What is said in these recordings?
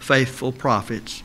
faithful prophets,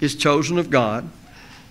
is chosen of God.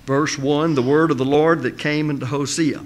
Verse 1 the word of the Lord that came into Hosea.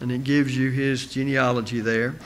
And it gives you his genealogy there.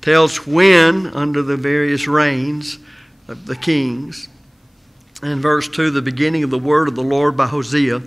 Tells when, under the various reigns of the kings. And verse 2 the beginning of the word of the Lord by Hosea.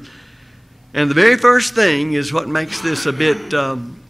And the very first thing is what makes this a bit um,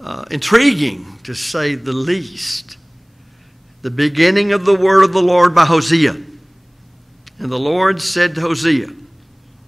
uh, intriguing, to say the least. The beginning of the word of the Lord by Hosea. And the Lord said to Hosea,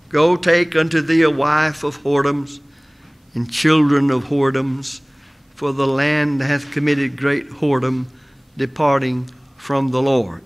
Go take unto thee a wife of whoredoms and children of whoredoms, for the land hath committed great whoredom, departing from the Lord.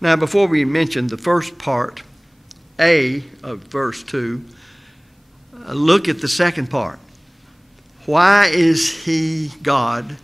Now, before we mention the first part, A of verse 2, uh, look at the second part. Why is he, God,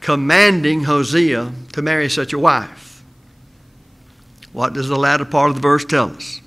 commanding Hosea to marry such a wife? What does the latter part of the verse tell us?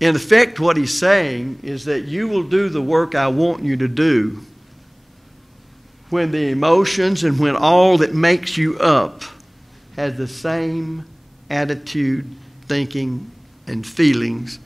In effect, what he's saying is that you will do the work I want you to do when the emotions and when all that makes you up has the same attitude, thinking, and feelings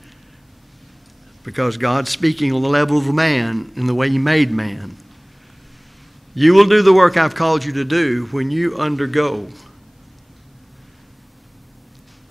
because God's speaking on the level of man in the way He made man. You will do the work I've called you to do when you undergo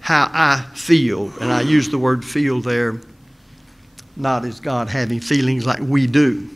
how I feel, and I use the word feel there not as God having feelings like we do,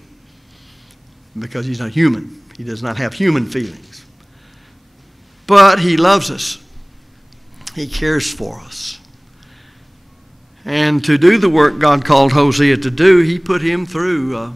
because He's not human. He does not have human feelings. But He loves us, He cares for us. And to do the work God called Hosea to do, He put him through uh,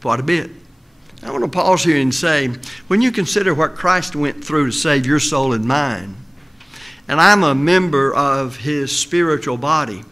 quite a bit. I want to pause here and say when you consider what Christ went through to save your soul and mine, and I'm a member of his spiritual body,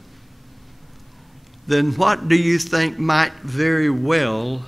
then what do you think might very well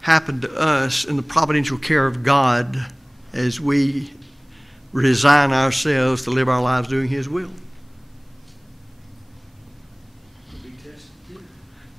happen to us in the providential care of God as we resign ourselves to live our lives doing his will?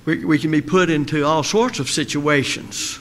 We, we can be put into all sorts of situations,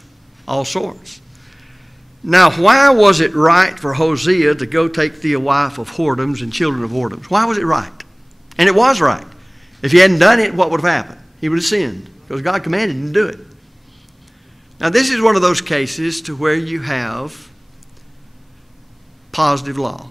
all sorts. Now, why was it right for Hosea to go take the wife of whoredoms and children of whoredoms? Why was it right? And it was right. If he hadn't done it, what would have happened? He would have sinned because God commanded him to do it. Now, this is one of those cases to where you have positive law.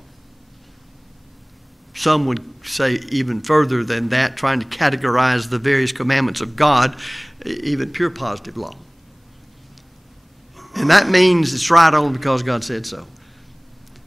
Some would say even further than that, trying to categorize the various commandments of God, even pure positive law. And that means it's right only because God said so.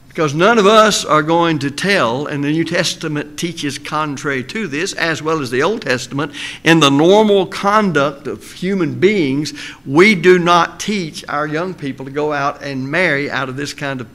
Because none of us are going to tell, and the New Testament teaches contrary to this, as well as the Old Testament, in the normal conduct of human beings, we do not teach our young people to go out and marry out of this kind of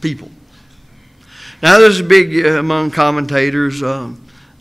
people. Now, there's a big, uh, among commentators, uh,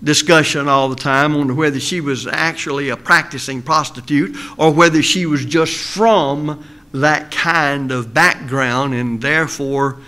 discussion all the time on whether she was actually a practicing prostitute or whether she was just from that kind of background and therefore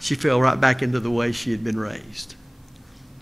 she fell right back into the way she had been raised.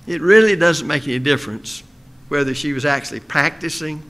It really doesn't make any difference whether she was actually practicing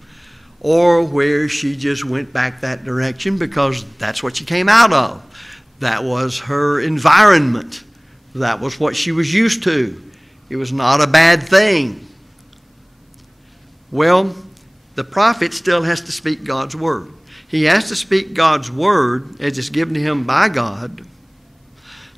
or where she just went back that direction because that's what she came out of. That was her environment. That was what she was used to. It was not a bad thing. Well, the prophet still has to speak God's word. He has to speak God's word as it's given to him by God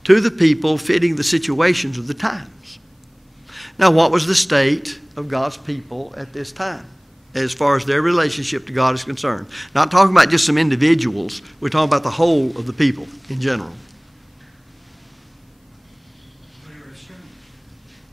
to the people fitting the situations of the times. Now, what was the state of God's people at this time as far as their relationship to God is concerned? Not talking about just some individuals, we're talking about the whole of the people in general.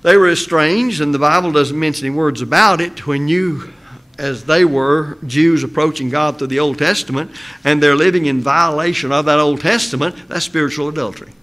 They were estranged, and the Bible doesn't mention any words about it. When you, as they were, Jews approaching God through the Old Testament, and they're living in violation of that Old Testament, that's spiritual adultery.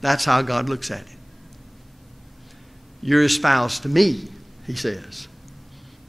That's how God looks at it. You're espoused to me, he says.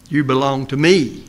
You belong to me.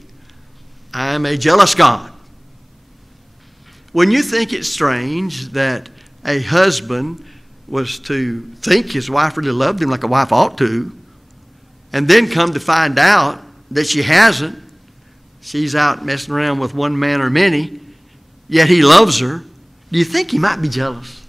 I am a jealous God. When you think it's strange that a husband was to think his wife really loved him like a wife ought to, and then come to find out that she hasn't. She's out messing around with one man or many, yet he loves her. Do you think he might be jealous?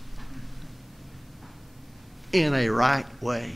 in a right way.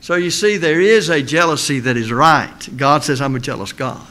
So you see, there is a jealousy that is right. God says, I'm a jealous God.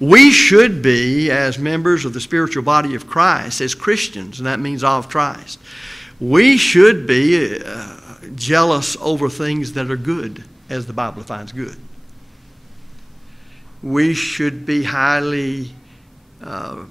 We should be, as members of the spiritual body of Christ, as Christians, and that means of Christ, we should be uh, jealous over things that are good, as the Bible defines good. We should be highly uh,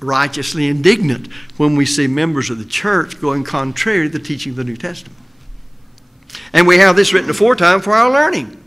righteously indignant when we see members of the church going contrary to the teaching of the New Testament. And we have this written aforetime for our learning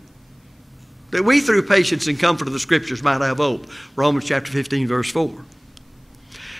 that we, through patience and comfort of the Scriptures, might have hope. Romans chapter 15, verse 4.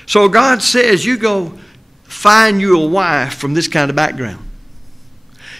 So God says, You go find you a wife from this kind of background.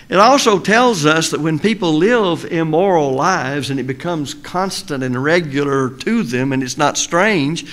It also tells us that when people live immoral lives and it becomes constant and regular to them and it's not strange,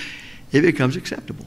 it becomes acceptable.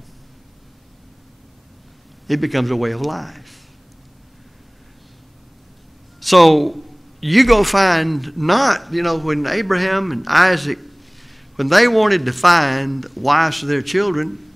It becomes a way of life. So you go find not, you know, when Abraham and Isaac, when they wanted to find wives for their children,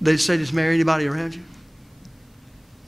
they said, just marry anybody around you.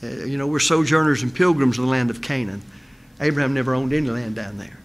Uh, you know, we're sojourners and pilgrims in the land of Canaan. Abraham never owned any land down there.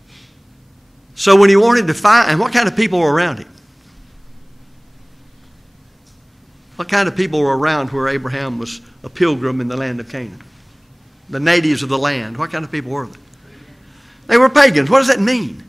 So when he wanted to find, and what kind of people were around him? What kind of people were around where Abraham was a pilgrim in the land of Canaan? The natives of the land. What kind of people were they? They were pagans. What does that mean?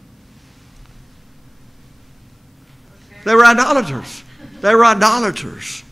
They were idolaters. They were idolaters.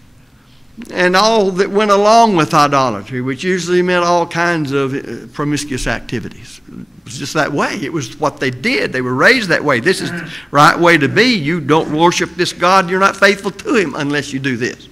And all that went along with idolatry, which usually meant all kinds of uh, promiscuous activities. It was just that way. It was what they did. They were raised that way. This is the right way to be. You don't worship this God, you're not faithful to Him unless you do this.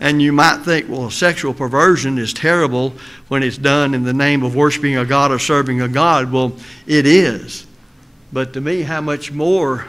And you might think, well, sexual perversion is terrible when it's done in the name of worshiping a God or serving a God. Well, it is. But to me, how much more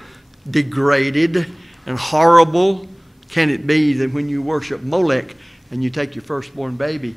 degraded and horrible can it be that when you worship Molech and you take your firstborn baby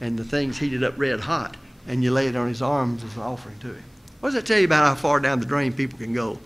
and the thing's heated up red hot and you lay it on his arms as an offering to him? What does that tell you about how far down the drain people can go?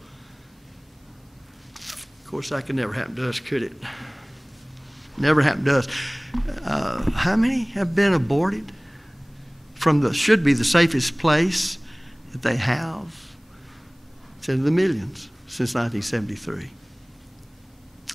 Of course, that could never happen to us, could it? Never happened to us. Uh, how many have been aborted from the should be the safest place that they have? It's in the millions since 1973.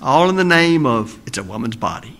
All in the name of it's a woman's body.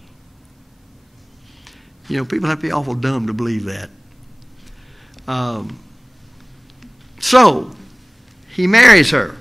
You know, people have to be awful dumb to believe that. Um, so, he marries her.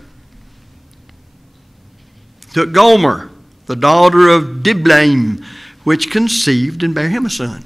Took Gomer the daughter of Diblaim, which conceived and bare him a son.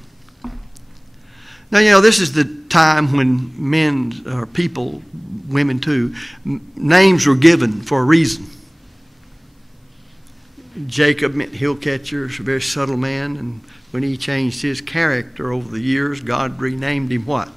Now, you know, this is the time when men or people, women too, names were given for a reason. Jacob meant hill catcher, a very subtle man, and when he changed his character over the years, God renamed him what?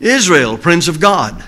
Israel, Prince of God.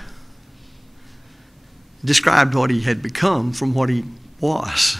Described what he had become from what he was.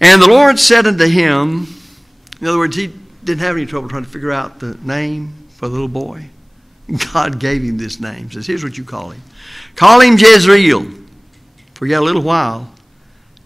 And the Lord said unto him, in other words, he didn't have any trouble trying to figure out the name for the little boy. God gave him this name. Says, here's what you call him. Call him Jezreel. For yet a little while,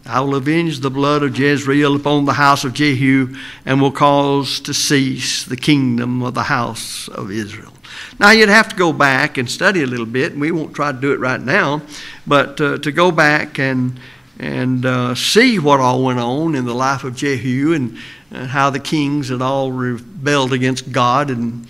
I will avenge the blood of Jezreel upon the house of Jehu, and will cause to cease the kingdom of the house of Israel. Now, you'd have to go back and study a little bit, and we won't try to do it right now, but uh, to go back and and uh, see what all went on in the life of Jehu and, and how the kings had all rebelled against God and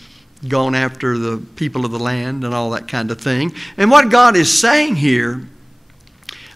gone after the people of the land and all that kind of thing. And what God is saying here,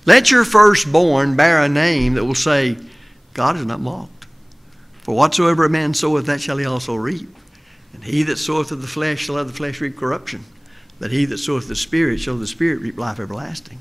let your firstborn bear a name that will say, God is not mocked. For whatsoever a man soweth, that shall he also reap. And he that soweth of the flesh shall have the flesh reap corruption. But he that soweth the Spirit shall of the Spirit reap life everlasting.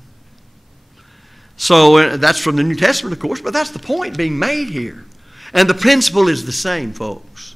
So uh, that's from the New Testament, of course, but that's the point being made here. And the principle is the same, folks.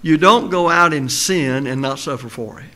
You don't go out in sin and not suffer for it.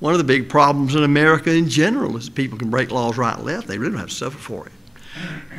One of the big problems in America in general is people can break laws right and left. They really don't have to suffer for it.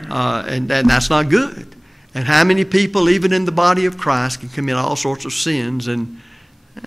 Uh, and, and that's not good. And how many people, even in the body of Christ, can commit all sorts of sins and,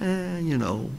eh, you know,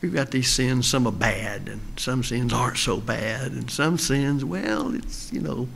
We've got these sins, some are bad, and some sins aren't so bad, and some sins, well, it's, you know,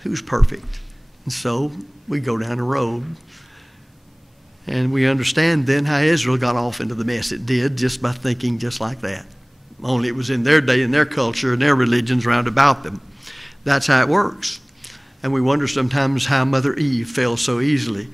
who's perfect? And so we go down the road. And we understand then how Israel got off into the mess it did just by thinking just like that. Only it was in their day, in their culture, and their religions round about them. That's how it works. And we wonder sometimes how Mother Eve fell so easily.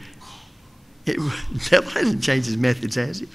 It, the devil hasn't changed his methods, has he?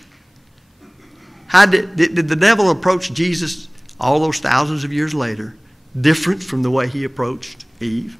How did, did, did the devil approach Jesus all those thousands of years later different from the way he approached Eve?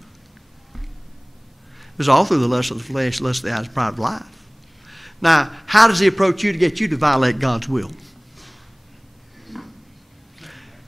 It was all through the lust of the flesh, lust of the eyes, pride of life. Now, how does he approach you to get you to violate God's will?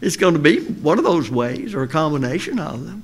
It's going to be one of those ways or a combination of them.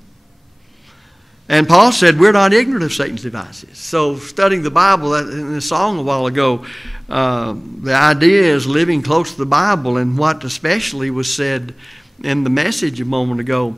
And Paul said, We're not ignorant of Satan's devices. So, studying the Bible in the song a while ago, uh, the idea is living close to the Bible, and what especially was said in the message a moment ago.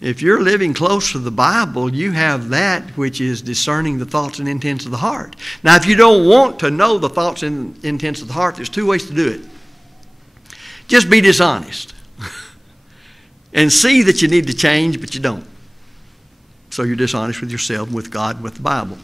If you're living close to the Bible, you have that which is discerning the thoughts and intents of the heart. Now, if you don't want to know the thoughts and intents of the heart, there's two ways to do it. Just be dishonest and see that you need to change, but you don't. So you're dishonest with yourself, with God, with the Bible.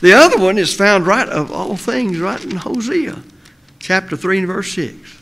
The other one is found right of all things right in Hosea, chapter 3 and verse 6.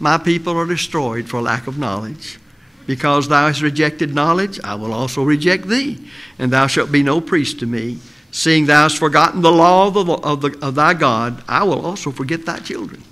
My people are destroyed for lack of knowledge. Because thou hast rejected knowledge, I will also reject thee, and thou shalt be no priest to me. Seeing thou hast forgotten the law of, the, of, the, of thy God, I will also forget thy children.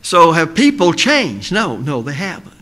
So have people changed? No, no, they haven't.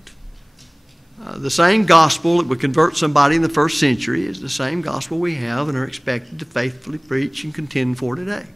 Uh, the same gospel that would convert somebody in the first century is the same gospel we have and are expected to faithfully preach and contend for today.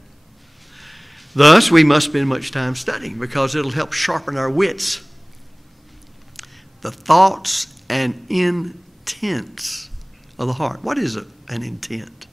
Thus, we must spend much time studying because it'll help sharpen our wits. The thoughts and intents of the heart. What is a, an intent?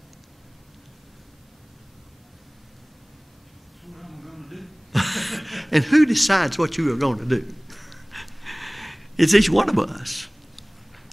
and who decides what you are going to do? It's each one of us.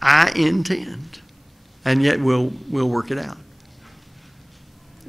I intend. And yet we'll, we'll work it out.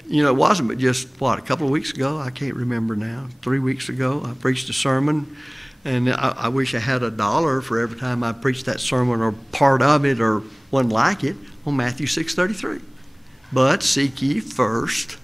You know, it wasn't but just, what, a couple of weeks ago? I can't remember now. Three weeks ago, I preached a sermon, and I, I wish I had a dollar for every time I preached that sermon or part of it or one like it on Matthew 6.33. But seek ye first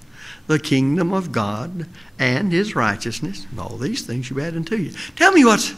the kingdom of God and his righteousness, and all these things you add unto you. Tell me what's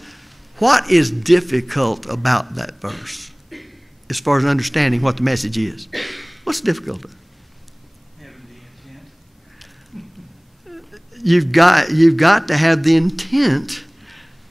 what is difficult about that verse as far as understanding what the message is? What's difficult? You've got, you've got to have the intent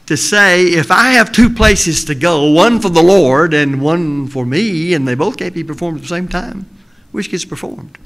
to say, if I have two places to go, one for the Lord and one for me, and they both can't be performed at the same time, which gets performed?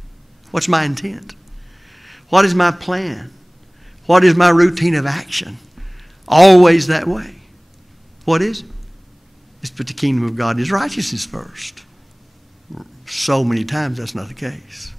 What's my intent? What is my plan? What is my routine of action? Always that way. What is it? It's put the kingdom of God his righteousness first. So many times that's not the case.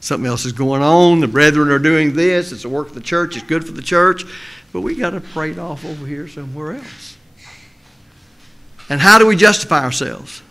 Something else is going on. The brethren are doing this. It's the work of the church. It's good for the church. But we got to pray it off over here somewhere else. And how do we justify ourselves?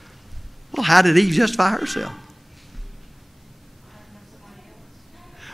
Well, how did Eve justify herself?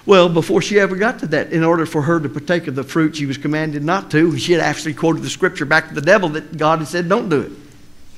Well, before she ever got to that, in order for her to partake of the fruit she was commanded not to, she had actually quoted the scripture back to the devil that God had said, don't do it.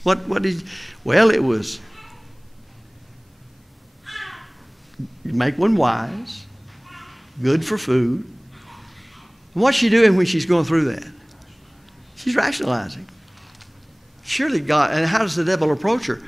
What, what did, well, it was make one wise, good for food. And what's she doing when she's going through that? She's rationalizing. Surely God, and how does the devil approach her?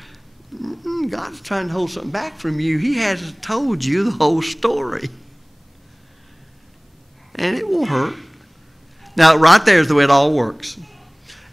God's trying to hold something back from you. He hasn't told you the whole story and it won't hurt. Now, right there is the way it all works.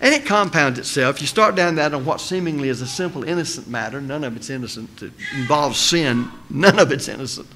And it compounds itself. You start down that on what seemingly is a simple, innocent matter. None of it's innocent. It involves sin. None of it's innocent.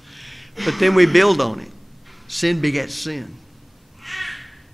But then we build on it. Sin begets sin.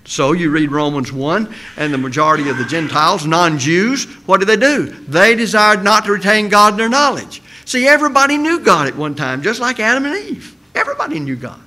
So you read Romans 1, and the majority of the Gentiles, non Jews, what did they do? They desired not to retain God in their knowledge. See, everybody knew God at one time, just like Adam and Eve. Everybody knew God.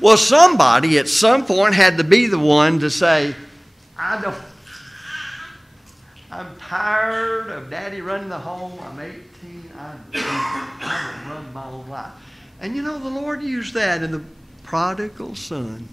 Well, somebody at some point had to be the one to say, I don't. I'm tired of daddy running the home. I'm 18. I'm, I'm run my own life. And you know, the Lord used that in the prodigal son.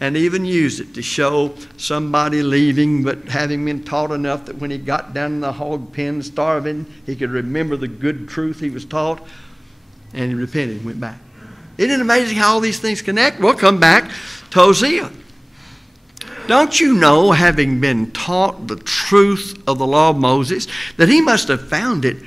And even used it to show somebody leaving, but having been taught enough that when he got down in the hog pen starving, he could remember the good truth he was taught, and he repented and went back. Isn't it amazing how all these things connect? We'll come back to Hosea. Don't you know, having been taught the truth of the law of Moses, that he must have found it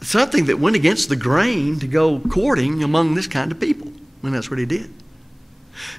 something that went against the grain to go courting among this kind of people? And that's what he did.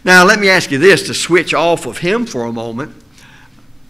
Now, let me ask you this to switch off of him for a moment,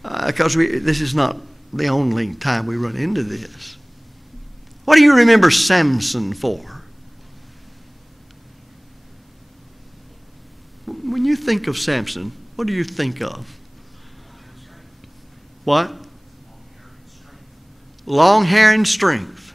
because uh, this is not the only time we run into this. What do you remember Samson for? When you think of Samson, what do you think of? What? Long hair and strength.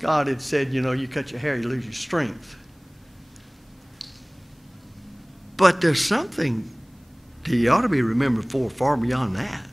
God had said, you know, you cut your hair, you lose your strength. But there's something he ought to be remembered for far beyond that.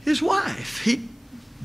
His wife. He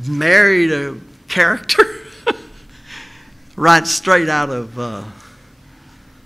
married a character right straight out of. Uh,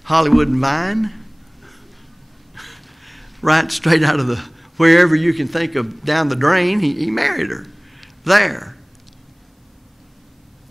Hollywood and Vine, right straight out of the wherever you can think of down the drain. He, he married her there.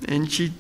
And she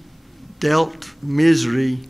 dealt misery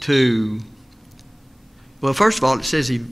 to, well, first of all, it says he,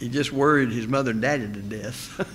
he just worried his mother and daddy to death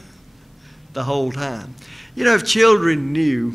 the whole time. You know, if children knew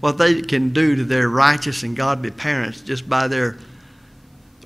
what they can do to their righteous and godly parents just by their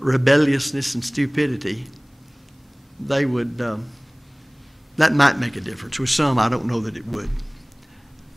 rebelliousness and stupidity, they would, um, that might make a difference. With some, I don't know that it would.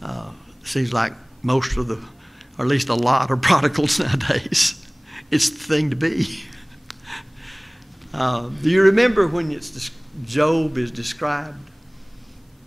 Uh, seems like most of the, or at least a lot, are prodigals nowadays. it's the thing to be. Uh, do you remember when it's, Job is described?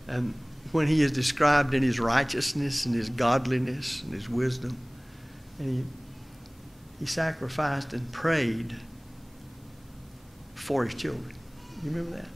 And when he is described in his righteousness and his godliness and his wisdom, and he, he sacrificed and prayed for his children. You remember that?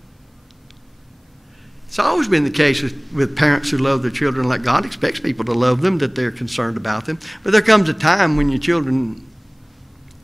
It's always been the case with, with parents who love their children like God expects people to love them, that they're concerned about them. But there comes a time when your children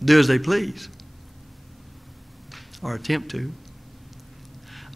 do as they please or attempt to.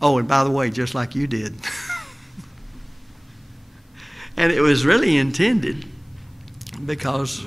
Oh, and by the way, just like you did. and it was really intended because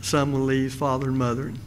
some will leave father and mother and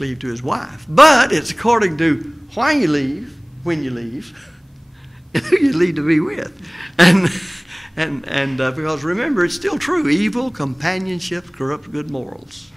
cleave to his wife. But it's according to why you leave, when you leave, and who you leave to be with. And, and, and uh, because remember, it's still true evil companionship corrupts good morals.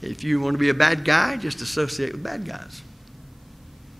If you want to be a bad guy, just associate with bad guys.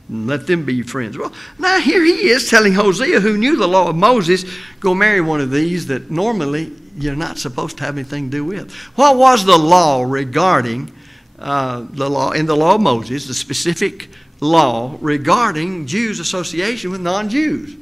And let them be your friends. Well, now here he is telling Hosea, who knew the law of Moses, go marry one of these that normally you're not supposed to have anything to do with. What was the law regarding uh, the law in the law of Moses, the specific law regarding Jews' association with non-Jews.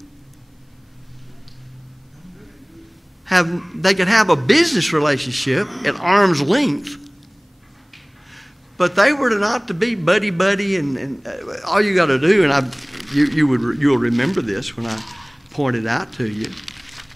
Have they could have a business relationship at arm's length, but they were not to be buddy buddy. And, and uh, all you got to do, and I, you, you would you'll remember this when I pointed out to you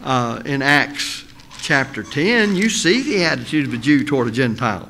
uh, in Acts chapter ten. You see the attitude of a Jew toward a Gentile.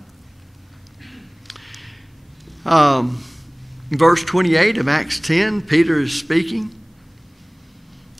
Um, verse 28 of Acts 10, Peter is speaking.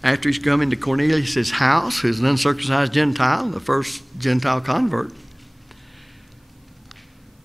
After he's come into Cornelius' house, who's an uncircumcised Gentile, the first Gentile convert.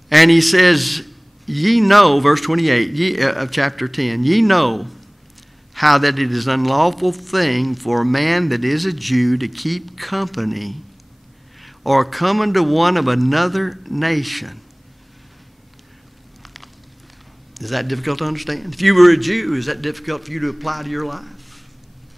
And he says, Ye know, verse 28 ye, uh, of chapter 10, ye know how that it is unlawful thing for a man that is a Jew to keep company or come unto one of another nation is that difficult to understand? If you were a Jew, is that difficult for you to apply to your life?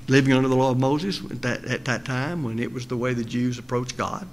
Living under the law of Moses at that, at that time when it was the way the Jews approached God?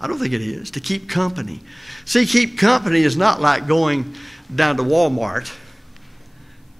I don't think it is. To keep company. See, keep company is not like going down to Walmart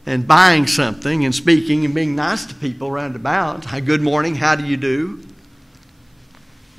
and buying something and speaking and being nice to people round about. Hi, good morning, how do you do?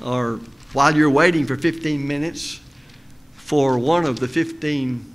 Or while you're waiting for 15 minutes for one of the 15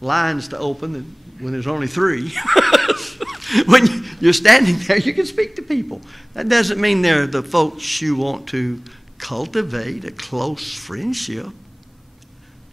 lines to open when there's only three. when you're standing there, you can speak to people. That doesn't mean they're the folks you want to cultivate a close friendship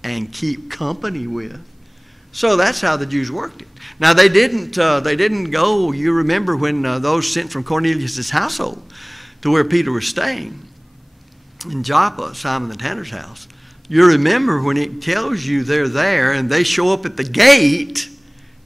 and keep company with. So that's how the Jews worked it. Now they didn't. Uh, they didn't go. You remember when uh, those sent from Cornelius' household to where Peter was staying. in Joppa, Simon the tanner's house, you remember when it tells you they're there and they show up at the gate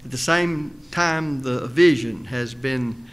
at the same time the vision has been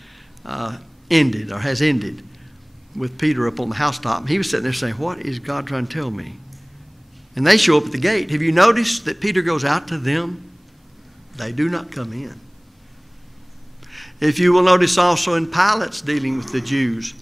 uh, ended or has ended with Peter up on the housetop. He was sitting there saying, What is God trying to tell me? And they show up at the gate. Have you noticed that Peter goes out to them? They do not come in. If you will notice also in Pilate's dealing with the Jews,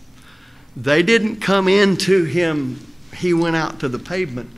they didn't come into him. He went out to the pavement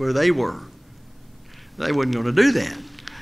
where they were. They wasn't going to do that.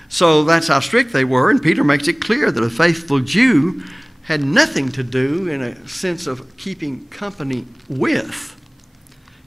So that's how strict they were, and Peter makes it clear that a faithful Jew had nothing to do in a sense of keeping company with.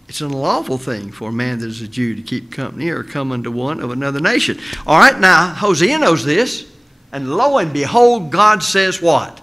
It's an unlawful thing for a man that is a Jew to keep company or come unto one of another nation. All right, now Hosea knows this, and lo and behold, God says what?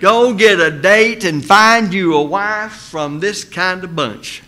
Go get a date and find you a wife from this kind of bunch.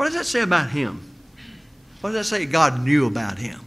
What does that say about him? What does that say God knew about him?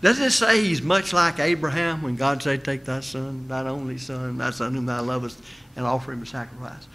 Does it say he's much like Abraham when God said, Take thy son, thine only son, thy son whom thou lovest, and offer him a sacrifice?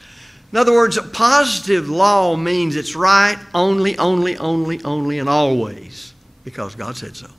In other words, a positive law means it's right only, only, only, only, and always because God said so.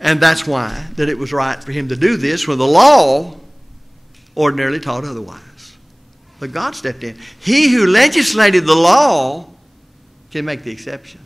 And that's why that it was right for him to do this when the law ordinarily taught otherwise. But God stepped in. He who legislated the law can make the exceptions.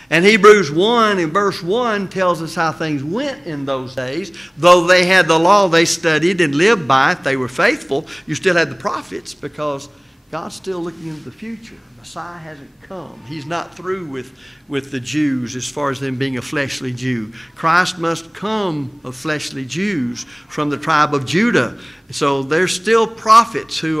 And Hebrews 1 in verse 1 tells us how things went in those days. Though they had the law they studied and lived by, if they were faithful, you still had the prophets because God's still looking into the future. Messiah hasn't come. He's not through with, with the Jews as far as them being a fleshly Jew. Christ must come of fleshly Jews from the tribe of Judah. So there's still prophets who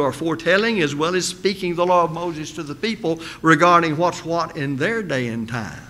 are foretelling as well as speaking the law of Moses to the people regarding what's what in their day and time.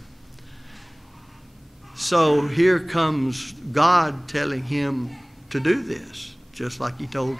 So here comes God telling him to do this, just like he told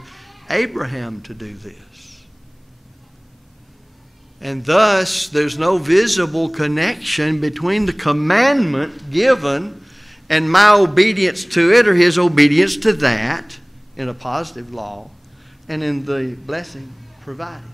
Abraham to do this. And thus, there's no visible connection between the commandment given and my obedience to it or his obedience to that in a positive law and in the blessing provided.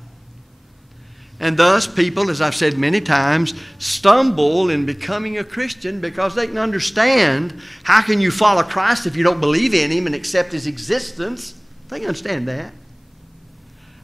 And thus, people, as I've said many times, stumble in becoming a Christian because they can understand how can you follow Christ if you don't believe in Him and accept His existence? They can understand that.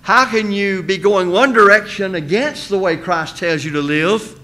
How can you be going one direction against the way Christ tells you to live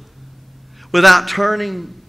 without turning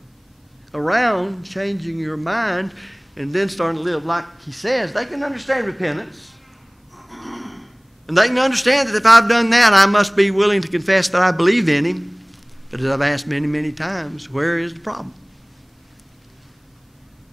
around, changing your mind, and then starting to live like He says? They can understand repentance. And they can understand that if I've done that, I must be willing to confess that I believe in Him. But as I've asked many, many times, where is the problem?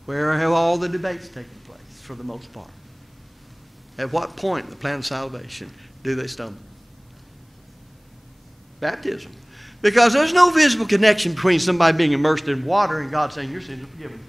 Where have all the debates taken place for the most part? At what point in the plan of salvation do they stumble? Baptism. Because there's no visible connection between somebody being immersed in water and God saying, Your sins are forgiven.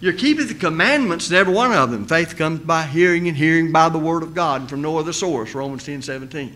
You're keeping the commandments, every one of them. Faith comes by hearing, and hearing by the word of God, and from no other source. Romans 10 17.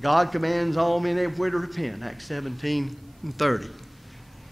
God commands all men everywhere to repent. Acts 17 and 30.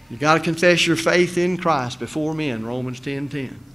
You've got to confess your faith in Christ before men. Romans 10 10.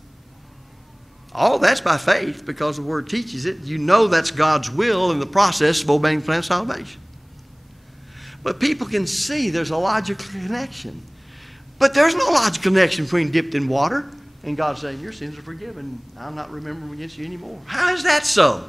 All that's by faith because the Word teaches it. You know that's God's will in the process of obeying plan salvation. But people can see there's a logical connection. But there's no logical connection between dipped in water and God saying, Your sins are forgiven. I'm not remembering against you anymore. How is that so?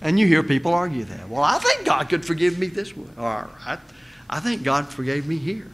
And you hear people argue that. Well, I think God could forgive me this way. Or I think God forgave me here.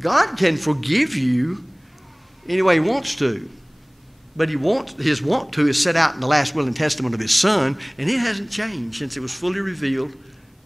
God can forgive you any way He wants to. But he wants, his want to is set out in the last will and testament of his son, and it hasn't changed since it was fully revealed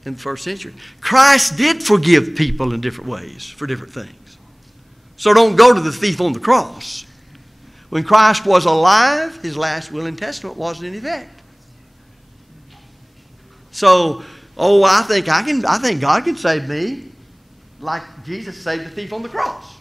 in the first century. Christ did forgive people in different ways for different things. So don't go to the thief on the cross. When Christ was alive, his last will and testament wasn't in effect. So, oh, I think I can I think God can save me like Jesus saved the thief on the cross.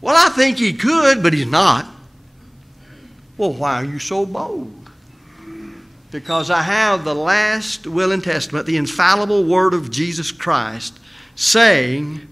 Well, I think he could, but he's not. Well, why are you so bold? Because I have the last will and testament, the infallible word of Jesus Christ, saying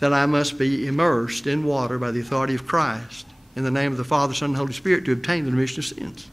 that I must be immersed in water by the authority of Christ in the name of the Father, Son, and Holy Spirit to obtain the remission of sins.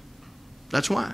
That's why.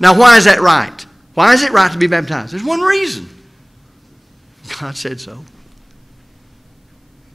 Now, why is that right? Why is it right to be baptized? There's one reason. God said so.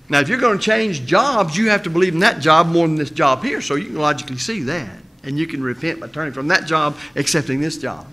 Now, if you're going to change jobs, you have to believe in that job more than this job here, so you can logically see that. And you can repent by turning from that job, accepting this job.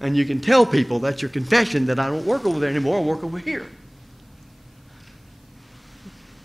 And you can tell people that's your confession that I don't work over there anymore, I work over here.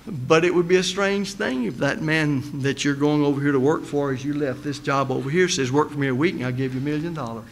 But it would be a strange thing if that man that you're going over here to work for as you left this job over here says, Work for me a week and I'll give you a million dollars.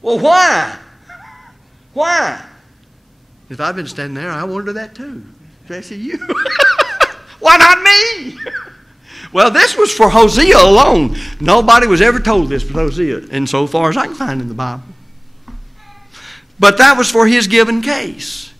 Well, why? Why? If I've been standing there, I wonder that too. Especially you. why not me? well, this was for Hosea alone. Nobody was ever told this but Hosea, and so far as I can find in the Bible. But that was for his given case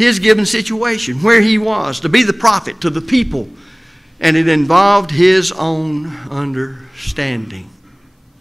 his given situation, where he was, to be the prophet to the people. And it involved his own understanding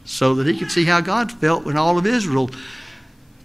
so that he could see how God felt when all of Israel,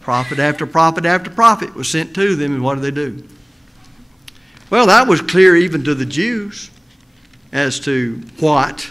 prophet after prophet after prophet, was sent to them. And what did they do? Well, that was clear even to the Jews as to what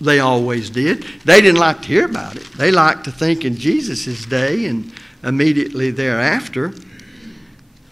they always did. They didn't like to hear about it. They liked to think in Jesus' day and immediately thereafter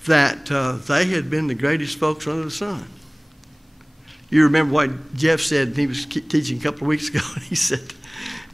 that uh, they had been the greatest folks under the sun. You remember what Jeff said, he was teaching a couple of weeks ago, he said,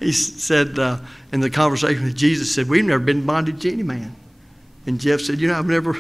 he said uh, in the conversation with Jesus, said, We've never been bonded to any man. And Jeff said, You know, I've never,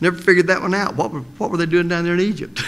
never figured that one out. What were, what were they doing down there in Egypt?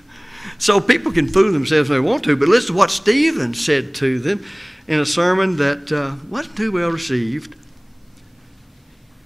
so people can fool themselves if they want to, but listen to what Stephen said to them in a sermon that uh, wasn't too well received.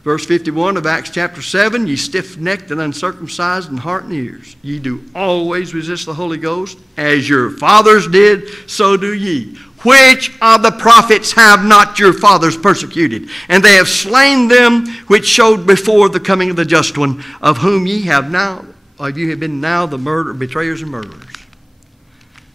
Verse 51 of Acts chapter 7 Ye stiff necked and uncircumcised in heart and ears, ye do always resist the Holy Ghost, as your fathers did, so do ye. Which of the prophets have not your fathers persecuted? And they have slain them which showed before the coming of the just one, of whom ye have now, of you have been now the murder, betrayers and murderers.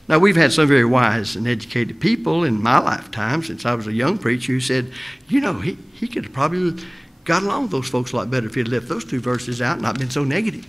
Now, we've had some very wise and educated people in my lifetime since I was a young preacher who said, you know, he, he could have probably got along with those folks a lot better if he had left those two verses out and not been so negative.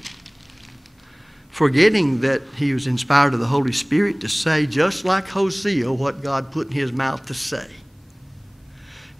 Forgetting that he was inspired of the Holy Spirit to say, just like Hosea, what God put in his mouth to say.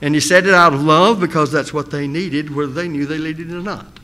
And he said it out of love because that's what they needed, whether they knew they needed it or not.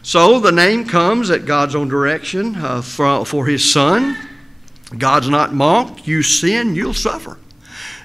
So the name comes at God's own direction uh, for, for his son. God's not mocked. You sin, you'll suffer.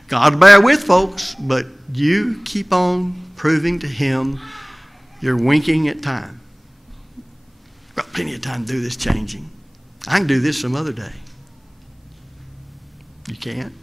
God bear with folks, but you keep on proving to him you're winking at time. Got plenty of time to do this changing. I can do this some other day. You can't.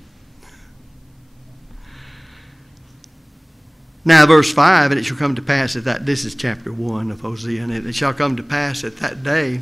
Now, verse 5, and it shall come to pass at that, this is chapter 1 of Hosea, and it shall come to pass at that day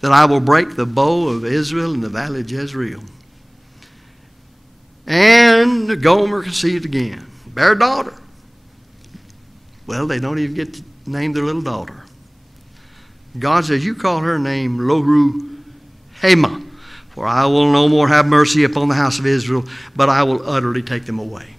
that I will break the bow of Israel in the valley of Jezreel. And Gomer conceived again, bare daughter. Well, they don't even get to name their little daughter. God says, You call her name Loru Hema, for I will no more have mercy upon the house of Israel, but I will utterly take them away.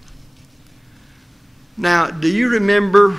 Now, do you remember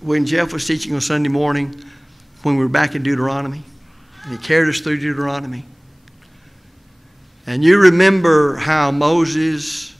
when Jeff was teaching on Sunday morning when we were back in Deuteronomy? And he carried us through Deuteronomy. And you remember how Moses,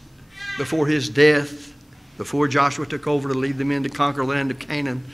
before his death, before Joshua took over to lead them in to conquer the land of Canaan.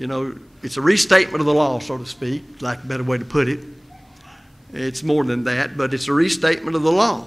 You know, it's a restatement of the law, so to speak, like a better way to put it. It's more than that, but it's a restatement of the law.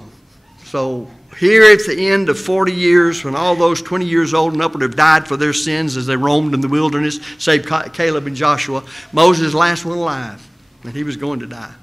So here at the end of 40 years, when all those 20 years old and upward have died for their sins as they roamed in the wilderness, save Caleb and Joshua, Moses last one alive, and he was going to die.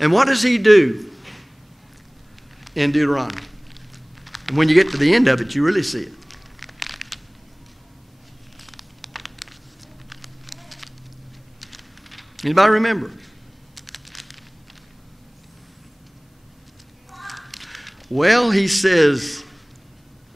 And what does he do in Deuteronomy? And when you get to the end of it, you really see it. Anybody remember? Well, he says,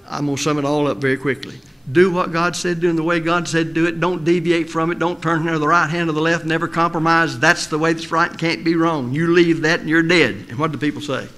I'm going to sum it all up very quickly. Do what God said do in the way God said do it. Don't deviate from it. Don't turn to the right hand or the left. Never compromise. That's the way that's right and can't be wrong. You leave that and you're dead. And what do people say?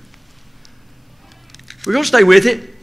We're going to stay with it.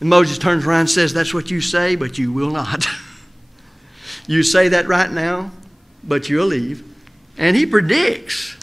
And Moses turns around and says, That's what you say, but you will not. you say that right now, but you'll leave. And he predicts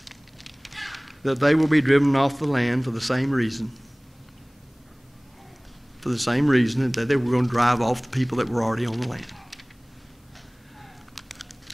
that they will be driven off the land for the same reason. For the same reason that they were going to drive off the people that were already on the land.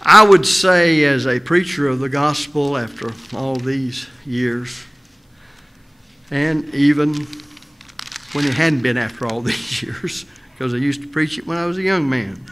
I would say, as a preacher of the gospel after all these years, and even when it hadn't been after all these years, because I used to preach it when I was a young man.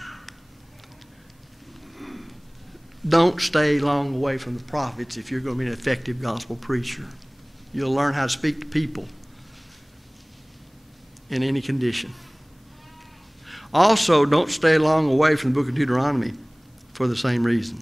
Don't stay long away from the prophets if you're going to be an effective gospel preacher. You'll learn how to speak to people in any condition. Also, don't stay long away from the book of Deuteronomy for the same reason.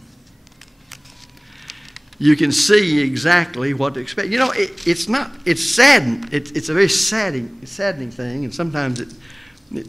You can see exactly what to expect. You know, it, it's not, it's saddened. It, it's a very saddening, saddening thing, and sometimes it, it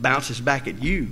bounces back at you.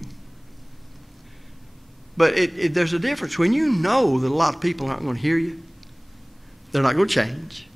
But it, it, there's a difference. When you know that a lot of people aren't going to hear you, they're not going to change.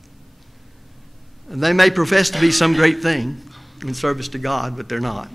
And they may profess to be some great thing in service to God, but they're not.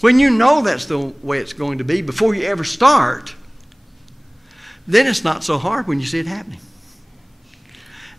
When you know that's the way it's going to be before you ever start, then it's not so hard when you see it happening.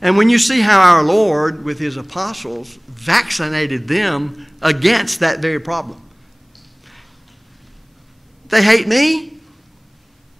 And when you see how our Lord, with his apostles, vaccinated them against that very problem. They hate me.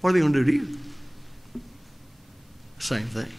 What are they going to do to you? Same thing.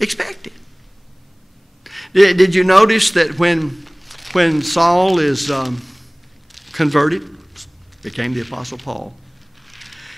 Expect it. Did, did you notice that when, when Saul is um, converted, became the Apostle Paul,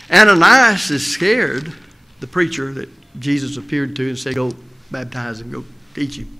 Ananias is scared, the preacher that Jesus appeared to and said, Go baptize him, go teach him.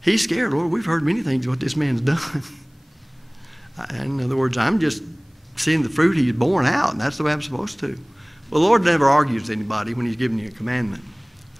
He's scared, Lord. We've heard many things what this man's done. in other words, I'm just seeing the fruit he's born out, and that's the way I'm supposed to. Well, the Lord never argues with anybody when he's giving you a commandment.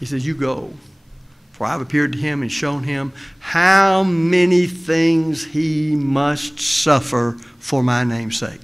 He says, You go. For I've appeared to him and shown him how many things he must suffer for my name's sake.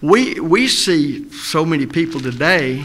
We, we see so many people today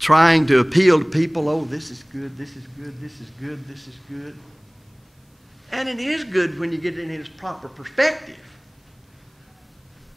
trying to appeal to people oh, this is good, this is good, this is good, this is good. And it is good when you get it in its proper perspective.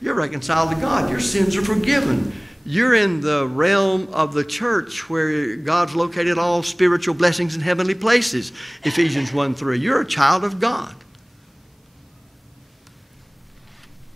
You're reconciled to God. Your sins are forgiven. You're in the realm of the church where God's located all spiritual blessings in heavenly places. Ephesians 1 3. You're a child of God.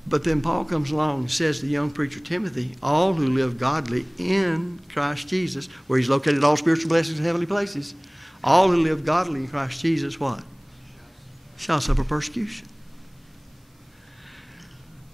But then Paul comes along and says to the young preacher Timothy, all who live godly in Christ Jesus, where he's located all spiritual blessings in heavenly places, all who live godly in Christ Jesus, what? Shall suffer persecution.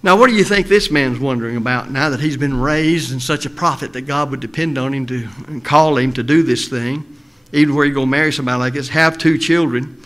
Now, what do you think this man's wondering about now that he's been raised and such a prophet that God would depend on him to and call him to do this thing, even where going to marry somebody like this, have two children,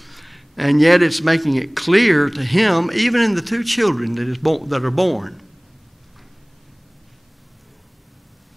and yet it's making it clear to him, even in the two children that, is born, that are born,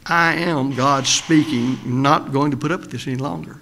I am, God speaking, not going to put up with this any longer.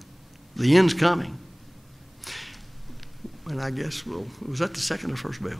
The end's coming. And I guess, well, was that the second or first bell?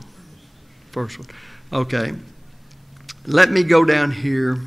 First one. Okay. Let me go down here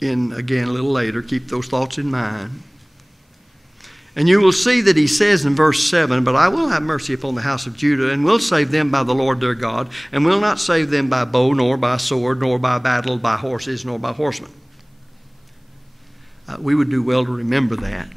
in, again, a little later. Keep those thoughts in mind. And you will see that he says in verse 7 But I will have mercy upon the house of Judah, and will save them by the Lord their God, and will not save them by bow, nor by sword, nor by battle, by horses, nor by horsemen. Uh, we would do well to remember that.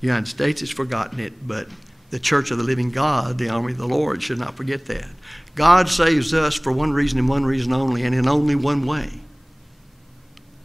The United States has forgotten it, but the church of the living God, the army of the Lord, should not forget that. God saves us for one reason and one reason only, and in only one way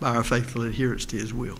by our faithful adherence to His will.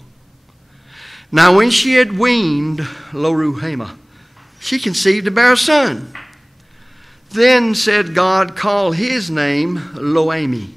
Now, when she had weaned Lo-ruhamah, she conceived to bear a son. Then said God, Call his name Lo-ammi,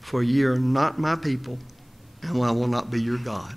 for ye are not my people, and I will not be your God.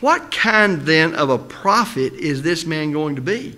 What kind then of a prophet is this man going to be?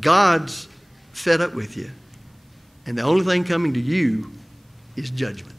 God's fed up with you. And the only thing coming to you is judgment.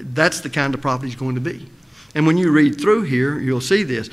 That's the kind of prophet he's going to be. And when you read through here, you'll see this.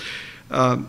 Uh,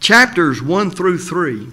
chapters 1 through 3,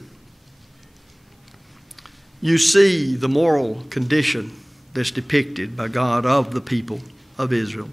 you see the moral condition that's depicted by God of the people of Israel.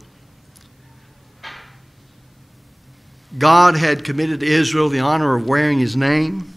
God had committed to Israel the honor of wearing his name,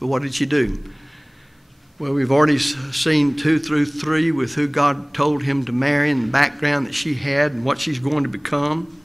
but what did she do? Well, we've already seen two through three with who God told him to marry and the background that she had and what she's going to become.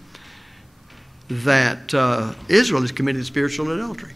That uh, Israel has committed spiritual adultery.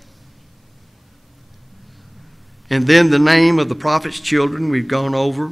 And then the name of the prophet's children we've gone over.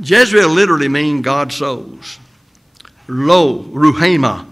Jezreel literally means God souls. Lo, Ruhama,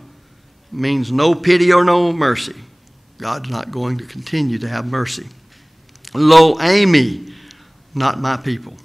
means no pity or no mercy. God's not going to continue to have mercy. Lo, Ami, not my people.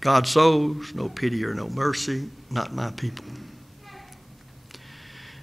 God souls, no pity or no mercy, not my people.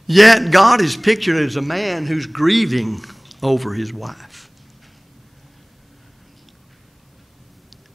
Yet God is pictured as a man who's grieving over his wife.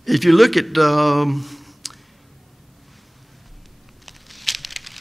If you look at um,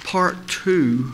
part two,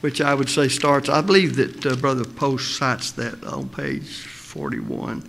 which I would say starts, I believe that uh, Brother Post cites that on page 41,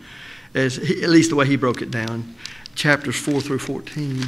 as he, at least the way he broke it down, chapters 4 through 14.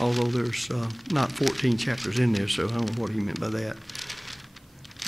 Although there's uh, not 14 chapters in there, so I don't know what he meant by that.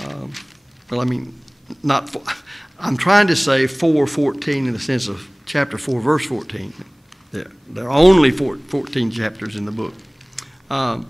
Um, well, I mean, not. Four, I'm trying to say 4:14 in the sense of chapter 4, verse 14. There, there are only four, 14 chapters in the book. Um,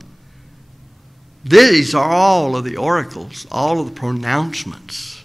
these are all of the oracles, all of the pronouncements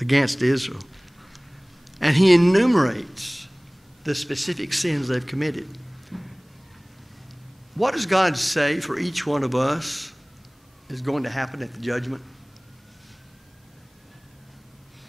against Israel. And he enumerates the specific sins they've committed. What does God say for each one of us is going to happen at the judgment?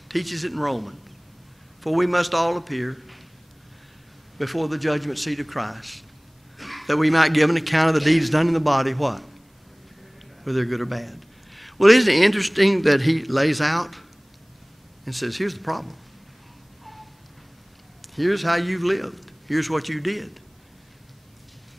Teaches it in Romans. For we must all appear before the judgment seat of Christ, that we might give an account of the deeds done in the body, what? Whether they're good or bad. Well, isn't it interesting that he lays out and says, here's the problem. Here's how you've lived. Here's what you did.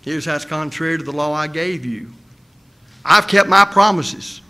Here's how it's contrary to the law I gave you. I've kept my promises.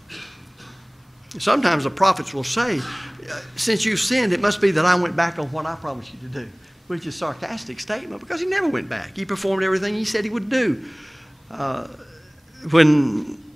Sometimes the prophets will say, since you've sinned, it must be that I went back on what I promised you to do, which is a sarcastic statement because he never went back. He performed everything he said he would do. Uh, when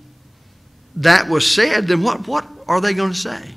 that was said, then what, what are they going to say?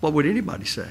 What would anybody say?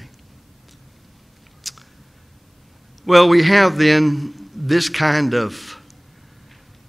Well, we have then this kind of,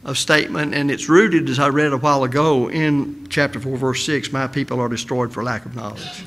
of statement, and it's rooted, as I read a while ago, in chapter 4, verse 6 My people are destroyed for lack of knowledge.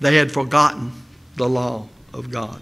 They had forgotten the law of God.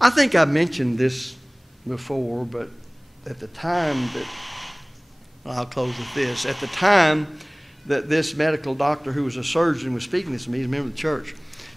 I think I mentioned this before, but at the time that I'll close with this. At the time that this medical doctor, who was a surgeon, was speaking this to me, he's a member of the church.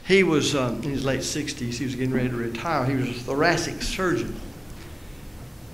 He was um, in his late 60s. He was getting ready to retire. He was a thoracic surgeon.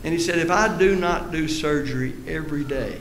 And he said, if I do not do surgery every day,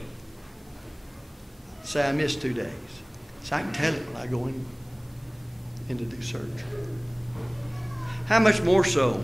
say I miss two days, so I can tell it when I go in, in to do surgery. How much more so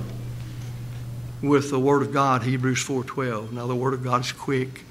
with the Word of God, Hebrews 4.12. Now the Word of God is quick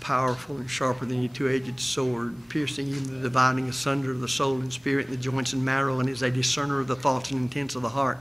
powerful and sharper than any two-edged sword, piercing even the dividing asunder of the soul and spirit and the joints and marrow, and is a discerner of the thoughts and intents of the heart.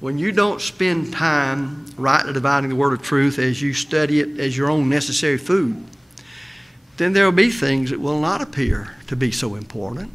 When you don't spend time rightly dividing the word of truth as you study it as your own necessary food, then there will be things that will not appear to be so important.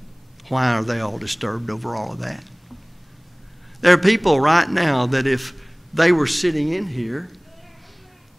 Why are they all disturbed over all of that? There are people right now that if they were sitting in here,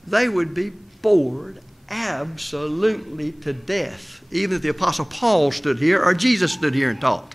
they would be bored absolutely to death, even if the Apostle Paul stood here or Jesus stood here and taught.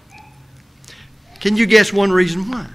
Can you guess one reason why?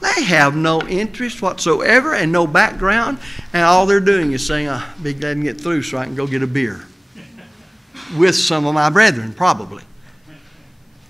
They have no interest whatsoever and no background, and all they're doing is saying, I'll be glad to get through so I can go get a beer with some of my brethren, probably.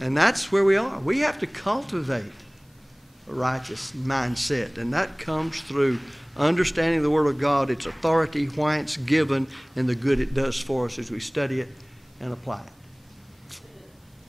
And that's where we are. We have to cultivate a righteous mindset, and that comes through understanding the Word of God, its authority, why it's given, and the good it does for us as we study it and apply it.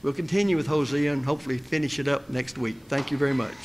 We'll continue with Hosea and hopefully finish it up next week. Thank you very much.